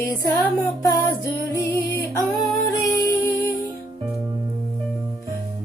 Et ça m'en passe de lit en lit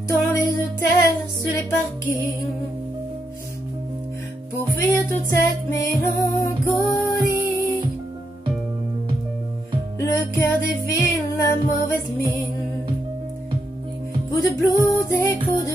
Dans les hôtels, sur les parkings. Pour fuir toute cette mélancolie. Le cœur des villes, la mauvaise mine. Coups de blues, des coups de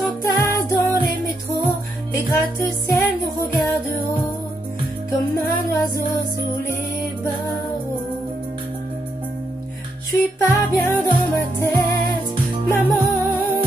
Entassent dans les métros, les gratte-ciel nous regardent haut, comme un oiseau sous les barreaux. Je suis pas bien dans ma tête, maman.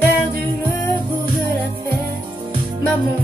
Perdu le goût de la fête, maman.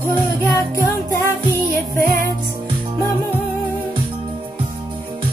Regarde comme ta vie est faite, maman.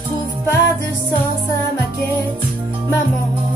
Trouve pas de sens à ma quête, maman.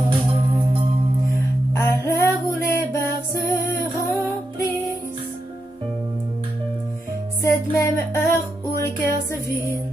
Cette même heure où les cœurs se vident.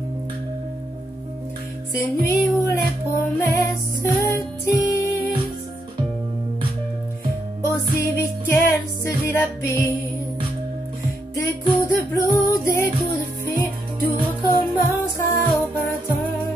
Ces nuits où les promesses se disent aussi vite qu'elles se dilapident. Des coups de blue, des coups de fil, tout recommencera au printemps,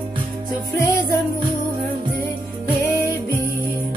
sauf les amours indélébiles.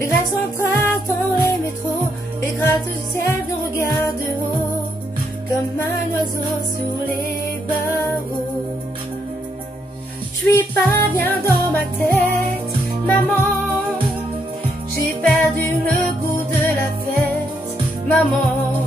Les grèves centrales dans les métros, les gratte-ciel de regard de haut comme un oiseau sur les barreaux. Je suis pas bien dans ma tête, maman. J'ai perdu le goût de la fête, maman.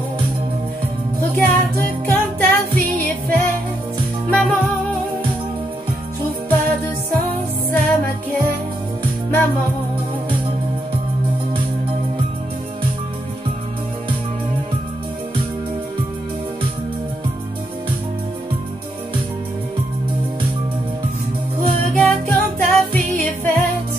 Regarde comme ta vie est faite, maman. Trouve pas de sens à ma quête, maman.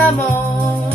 Maman.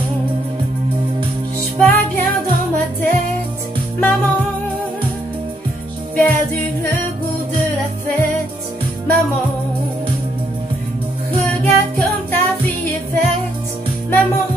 Je suis pas bien dans ma tête, maman. J'ai perdu le goût de la fête, maman. Regarde comme ta vie est faite, maman.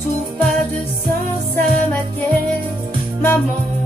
Trouve pas de sens à ma tête, maman.